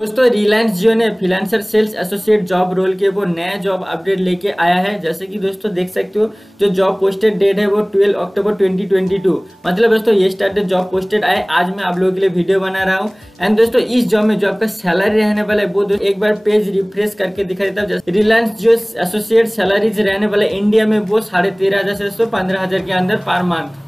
दोस्तों रिलायंस जियो ने freelancer sales associate job role के वो नया जॉब अपडेट लेके आया है। जैसे कि दोस्तों, देख सकते हो, जो जॉब पोस्टेड डेट है वो 12 अक्टूबर 2022 मतलब दोस्तों, ये स्टार्ट जॉब पोस्टेड आए। आज मैं आप लोगों के लिए वीडियो बना रहा हूँ। एंड दोस्तों, इस जॉब में जो आपका सैलरी रहने वाला है। वो एक बार पेज रिफ्रेश करके दिखा देता हूँ। रिलायंस जियो एसोसिएट सैलरीज रहने वाले इंडिया में वो साढ़े तेरह हज़ार से पंद्रह हज़ार के अंदर पर मंथ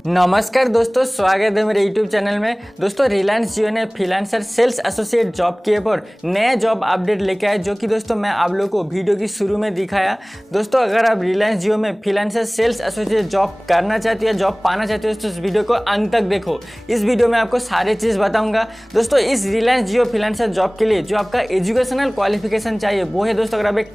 नमस्कार दोस्तों, स्वागत है मेरे यूट्यूब चैनल में। दोस्तों रिलायंस जियो ने फ्रीलांसर सेल्स एसोसिएट जॉब के ऊपर नया जॉब अपडेट लेके आए, जो कि दोस्तों मैं आप लोगों को वीडियो की शुरू में दिखाया। दोस्तों, अगर आप रिलायंस जियो में फ्रीलांसर सेल्स एसोसिएट जॉब करना चाहते हो जॉब पाना चाहते हो तो इस वीडियो को अंत तक देखो। इस वीडियो में आपको सारे चीज़ बताऊँगा। दोस्तों, इस रिलायंस जियो फ्रीलांसर जॉब के लिए जो आपका एजुकेशनल क्वालिफिकेशन चाहिए, वो है दोस्तों, अगर आप एक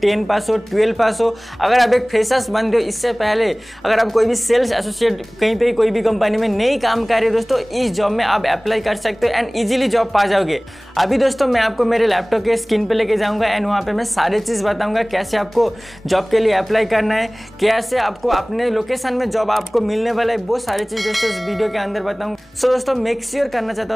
टेन पास हो, ट्वेल्व पास हो, अगर आप एक फ्रेशर्स बनते हो, इससे पहले अगर आप कोई भी सेल्स एसोसिएट कहीं पर कोई भी कंपनी में नहीं काम कर रहे दोस्तों, इस जॉब में आप अप्लाई कर सकते हो एंड ईजिली जॉब पा जाओगे। अभी दोस्तों, मैं आपको मेरे लैपटॉप के स्क्रीन पे लेके जाऊँगा एंड वहाँ पे मैं सारी चीज़ बताऊँगा कैसे आपको जॉब के लिए अप्लाई करना है कैसे आपको अपने लोकेशन में जॉब आपको मिलने वाला है वो सारी चीज़ दोस्तों इस वीडियो के अंदर बताऊँगा। सो so, दोस्तों मेक श्योर करना चाहता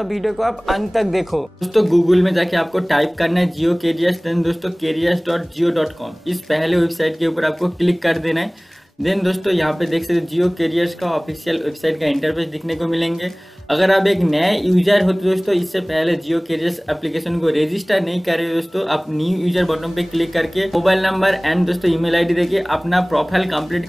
हूँ वीडियो को आप अंत तक देखो। दोस्तों गूगल में जाके आपको टाइप करना है जियो केरियस देन दोस्तों careers dot Jio dot com इस पहले वेबसाइट के ऊपर आपको क्लिक कर देना है। देन दोस्तों यहाँ पे देख सकते जियो कैरियर्स का ऑफिशियल वेबसाइट का इंटरफेस दिखने को मिलेंगे। अगर आप एक नए यूज़र हो तो दोस्तों, इससे पहले जियो कैरियर्स एप्लीकेशन को रजिस्टर नहीं कर दोस्तों, आप न्यू यूज़र बटन पे क्लिक करके मोबाइल नंबर एंड दोस्तों ईमेल आईडी देके अपना प्रोफ़ाइल कंप्लीट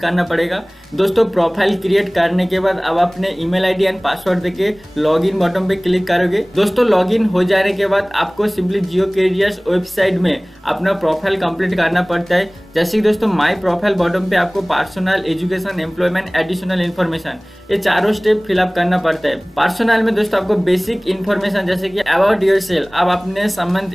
करना पड़ेगा। दोस्तों प्रोफ़ाइल क्रिएट करने के बाद अब अपने ईमेल आईडी एंड पासवर्ड देके लॉगिन बटन पे क्लिक करोगे। दोस्तों लॉगिन हो जाने के बाद आपको सिंपली जियो कैरियर्स वेबसाइट में अपना प्रोफ़ाइल कंप्लीट करना पड़ता है। जैसे कि दोस्तों माई प्रोफ़ाइल बॉटम पे आपको personal education employment additional information ये चारों स्टेप फिलअप करना पड़ता है। पर्सनल में दोस्तों, आपको बेसिक इन्फॉर्मेशन जैसे कि अबाउट योर सेल आप अपने संबंध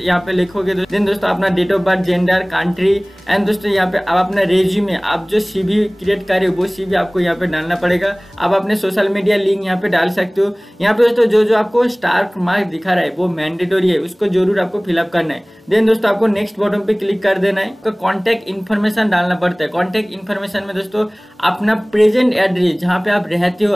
यहाँ पे लिखोगे देन दोस्तों, अपना date of birth gender country and दोस्तों यहाँ पे आप अपना रेज्यूमे आप जो सीवी क्रिएट करे, वो सीवी आपको यहाँ पे डालना पड़ेगा। आप अपने सोशल मीडिया लिंक यहाँ पे डाल सकते हो। यहाँ पे दोस्तों जो जो आपको स्टार मार्क दिखा रहा है, वो मैंडेटोरी है, उसको ज़रूर आपको फिलअप करना है। देन दोस्तों, आपको नेक्स्ट बटन पे क्लिक कर देना है। कॉन्टैक्ट इन्फॉर्मेशन डालना पड़ता है। कॉन्टैक्ट इन्फॉर्मेशन में दोस्तों, अपना प्रेजेंट एड्रेस जहाँ पे आप रहते हो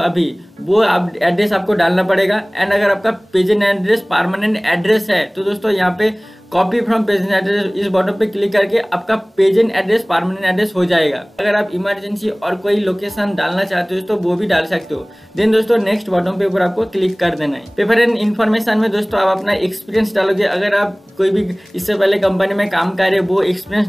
अभी, वो आप एड्रेस आपको डालना पड़ेगा। एंड अगर आपका प्रेजेंट एड्रेस परमानेंट एड्रेस है तो दोस्तों यहाँ पे कॉपी फ्रॉम पेजेंट एड्रेस इस बटन पे क्लिक करके आपका पेजेंट एड्रेस परमानेंट एड्रेस हो जाएगा। अगर आप इमरजेंसी और कोई लोकेशन डालना चाहते हो तो वो भी डाल सकते हो। देन दोस्तों नेक्स्ट बटन पे ऊपर आपको क्लिक कर देना है। पेपर एंड इन्फॉर्मेशन में दोस्तों आप अपना एक्सपीरियंस डालोगे। अगर आप कोई भी इससे पहले कंपनी में काम कर वो एक्सपीरियंस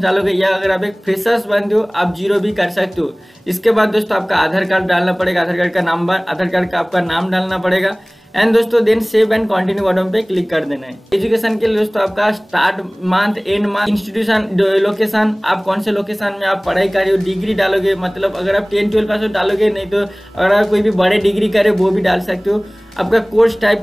डालोगे या अगर आप एक फ्रेशर्स बनते हो, आप ज़ीरो भी कर सकते हो। इसके बाद दोस्तों आपका आधार कार्ड डालना पड़ेगा। आधार कार्ड का नंबर आधार कार्ड का आपका नाम डालना पड़ेगा। एंड दोस्तों then save and continue button पे क्लिक कर देना है। एजुकेशन के लिए दोस्तों आपका start month end month institution location आप कौन से लोकेशन में आप पढ़ाई कर रहे हो डिग्री डालोगे मतलब अगर आप टेन ट्वेल्व पास डालोगे नहीं तो अगर आप कोई भी बड़े डिग्री करे वो भी डाल सकते हो। आपका कोर्स टाइप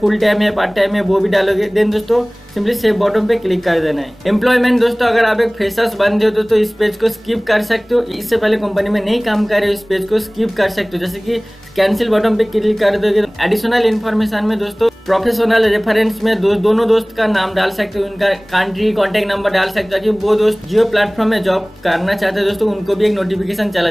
फुल टाइम है पार्ट टाइम है वो भी डालोगे। देन दोस्तों सिंपली सेव बॉटम पे क्लिक कर देना है। एम्प्लॉयमेंट दोस्तों अगर आप एक फ्रेशर्स बन हो तो, तो इस पेज को स्किप कर सकते हो। इससे पहले कंपनी में नहीं काम कर रहे हो इस पेज को स्किप कर सकते हो। जैसे कि कैंसिल बटन पे क्लिक कर दोगे एडिशनल इन्फॉर्मेशन में दोस्तों प्रोफेशनल रेफरेंस में दो, दोनों दोस्त का नाम डाल सकते हो उनका कंट्री कॉन्टेक्ट नंबर डाल सकते हो वो दोस्त जियो प्लेटफॉर्म में जॉब करना चाहते हैं दोस्तों उनको भी एक नोटिफिकेशन चला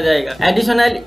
जाएगा। एडिशनल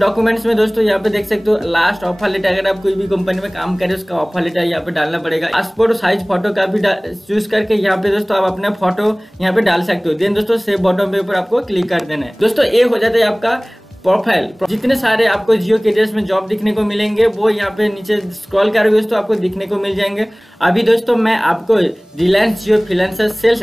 डॉक्यूमेंट्स में दोस्तों यहाँ पे देख सकते हो लास्ट ऑफ़र लेटर अगर आप कोई भी कंपनी में काम करें उसका ऑफ़र लेटर यहाँ पे डालना पड़ेगा। पासपोर्ट साइज़ फ़ोटो का भी चूज़ करके यहाँ पे दोस्तों आप अपना फ़ोटो यहाँ पे डाल सकते हो। देन दोस्तों सेव बॉटम पे ऊपर आपको क्लिक कर देना है। दोस्तों ये हो जाता है आपका प्रोफ़ाइल। जितने सारे आपको जियो कैरियर्स में जॉब दिखने को मिलेंगे, वो यहाँ पे नीचे स्क्रॉल करोगे दोस्तों आपको दिखने को मिल जाएँगे। अभी दोस्तों, मैं आपको Reliance Jio freelancer sales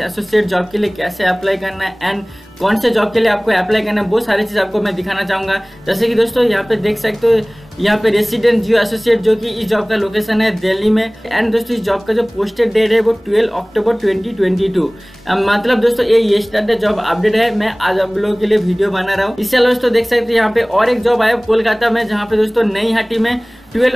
associate job के लिए कैसे अप्लाई करना है एंड कौन से जॉब के लिए आपको अप्लाई करना है, बहुत सारी चीज़ आपको मैं दिखाना चाहूँगा। जैसे कि दोस्तों, यहाँ पे देख सकते हो, यहाँ पे रेसिडेंट जियो एसोसिएट जो कि इस जॉब का लोकेशन है दिल्ली में। एंड दोस्तों, इस जॉब का जो पोस्टेड डेट है, वो 12 अक्टूबर 2022 मतलब दोस्तों, ये ये जॉब अपडेट है, मैं आज आप लोगों के लिए वीडियो बना रहा हूँ। इससे दोस्तों, देख सकते हैं, यहाँ पे और एक जॉब आया, कोलकाता में, जहाँ पे दोस्तों नई हाटी में 12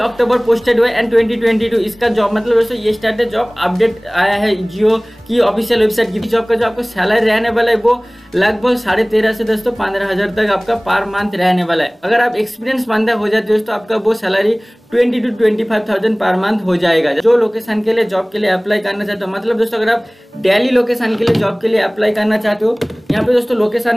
अक्टूबर पोस्टेड हुआ एंड 2022 इसका जॉब मतलब दोस्तों, ये स्टार्ट जॉब अपडेट आया है जियो की ऑफिशियल वेबसाइट की जॉब का जो आपको सैलरी रहने वाला है, वो लगभग साढ़े तेरह से दोस्तों पंद्रह हज़ार तक आपका पर मंथ रहने वाला है। अगर आप एक्सपीरियंस बंदा हो जाते दोस्तों, आपका वो salary twenty two twenty five thousand per month हो जाएगा। जो लोकेशन के लिए जॉब के लिए अप्लाई करना चाहते हो मतलब दोस्तों, अगर आप डेली लोकेशन के लिए जॉब के लिए अप्लाई करना चाहते हो यहाँ पे दोस्तों लोकेशन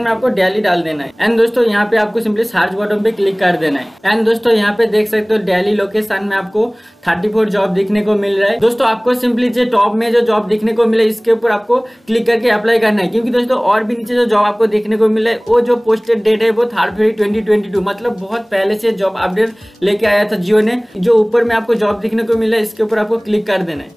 में आपको डेली डाल देना है। एंड दोस्तों यहाँ पे आपको सिंपली सर्च बटन पे क्लिक कर देना है। एंड दोस्तों यहाँ पे देख सकते हो डेली लोकेशन में आपको 34 जॉब दिखने को मिल रहा है। दोस्तों आपको सिंपली जो टॉप में जो जॉब दिखने को मिले, इसके ऊपर आपको क्लिक करके अप्लाई करना है। क्योंकि दोस्तों और भी नीचे जो जॉब आपको देखने को मिला है, वो जो पोस्टेड डेट है, वो थर्ड फेब्रवरी ट्वेंटी मतलब बहुत पहले से जॉब अपडेट लेके आया था जियो ने। जो ऊपर में आपको जॉब दिखने को मिला है, इसके ऊपर आपको क्लिक कर देना है।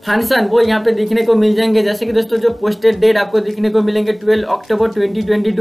फ़ंक्शन वो यहाँ पे दिखने को मिल जाएँगे। जैसे कि दोस्तों जो पोस्टेड डेट आपको दिखने को मिलेंगे twelve October twenty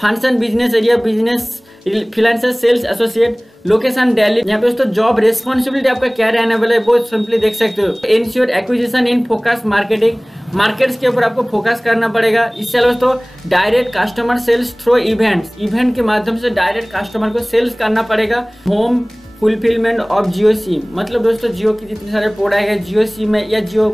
function business area business freelancer sales associate location Delhi यहाँ पे दोस्तों जॉब रेस्पॉन्सिबिलिटी आपका क्या रहने वाला है, वो सिंपली देख सकते हो। Ensure acquisition in focus marketing markets के ऊपर आपको फोकस करना पड़ेगा। इससे अलावा दोस्तों direct customer sales through events event के माध्यम से डायरेक्ट कस्टमर को सेल्स करना पड़ेगा। Home fulfilment of Jio SIM. मतलब दोस्तों, जियो की जितने सारे प्रोडक्ट है, जियो सिम में या जियो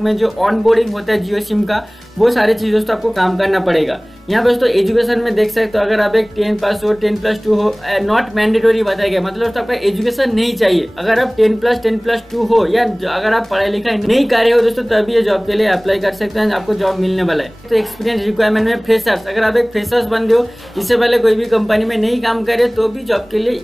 में जो ऑन बोर्डिंग होता है जियो सिम का, वो सारी चीज़ दोस्तों आपको काम करना पड़ेगा। यहाँ दोस्तों एजुकेशन में देख सकते हो, अगर आप एक टेन पास हो टेन प्लस टू हो नॉट मैंडेटोरी बताया गया मतलब दोस्तों आपका एजुकेशन नहीं चाहिए। अगर आप ten plus ten plus two हो, या अगर आप पढ़ाई लिखाई नहीं कर रहे हो दोस्तों, तभी ये जॉब के लिए अप्लाई कर सकते हैं, आपको जॉब मिलने वाला है। तो एक्सपीरियंस रिक्वायरमेंट में फ्रेशर्स अगर आप एक फ्रेशर्स बन हो, इससे पहले कोई भी कंपनी में नहीं काम करे तो भी जॉब के लिए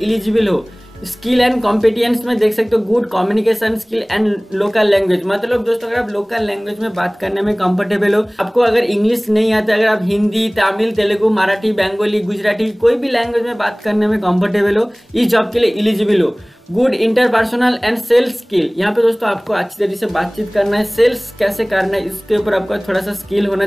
इलिजिबल हो। स्किल एंड कॉम्पिटियंस में देख सकते हो good communication skill and local language मतलब दोस्तों, अगर आप लोकल लैंग्वेज में बात करने में कंफर्टेबल हो, आपको अगर इंग्लिश नहीं आता, अगर आप हिंदी, तमिल, तेलुगु, मराठी, बंगाली, गुजराती, कोई भी लैंग्वेज में बात करने में कंफर्टेबल हो, इस जॉब के लिए इलिजिबल हो। Good interpersonal and sales skill यहाँ पे दोस्तों आपको अच्छी तरीके से बातचीत करना है। सेल्स कैसे करना है, इसके ऊपर आपका थोड़ा सा स्किल होना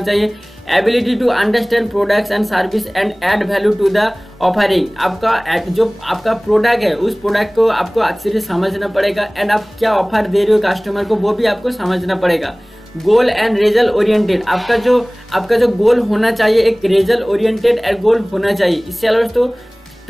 चाहिए। Ability to understand products and service and add value to the offering आपका जो आपका प्रोडक्ट है, उस प्रोडक्ट को आपको अच्छे से समझना पड़ेगा। एंड आप क्या ऑफ़र दे रहे हो कस्टमर को, वो भी आपको समझना पड़ेगा। गोल एंड रेजल्ट ओरिएंटेड आपका जो आपका जो गोल होना चाहिए, एक रेजल्ट ओरिएंटेड एंड गोल होना चाहिए। इससे अलावा दोस्तों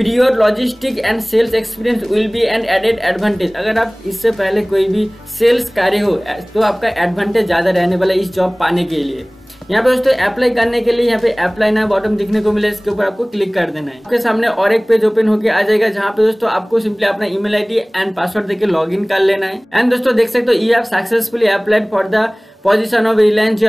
prior logistic and sales experience will be an added advantage अगर आप इससे पहले कोई भी सेल्स कार्य हो तो आपका एडवांटेज ज़्यादा रहने वाला है इस जॉब पाने के लिए। यहाँ पे दोस्तों अप्लाई करने के लिए यहाँ पे अप्लाई ना बॉटम दिखने को मिले, इसके ऊपर आपको क्लिक कर देना है। आपके सामने और एक पेज ओपन होकर आ जाएगा, जहाँ पे दोस्तों आपको सिंपली अपना ईमेल आईडी एंड पासवर्ड देके लॉगिन कर लेना है। एंड दोस्तों, देख सकते हो I have successfully applied for the position of Reliance Jio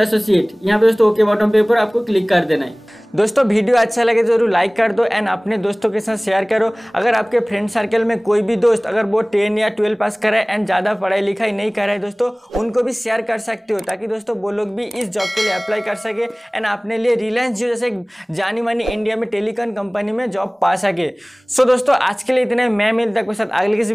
associate यहाँ पे दोस्तों ओके बॉटम पे ऊपर आपको क्लिक कर देना है। दोस्तों वीडियो अच्छा लगे ज़रूर लाइक कर दो एंड अपने दोस्तों के साथ शेयर करो। अगर आपके फ्रेंड सर्कल में कोई भी दोस्त अगर वो टेन या ट्वेल्व पास करे एंड ज़्यादा पढ़ाई लिखाई नहीं कर दोस्तों, उनको भी शेयर कर सकते हो ताकि दोस्तों वो लोग भी इस जॉब के लिए अप्लाई कर सके एंड अपने लिए रिलायंस जियो जैसे जानी मानी इंडिया में टेलीकॉम कंपनी में जॉब पा सके। सो दोस्तों, आज के लिए इतने मैं मिलता आपके साथ अगले किसी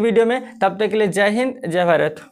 वीडियो में। तब तक के लिए जय हिंद, जय भारत।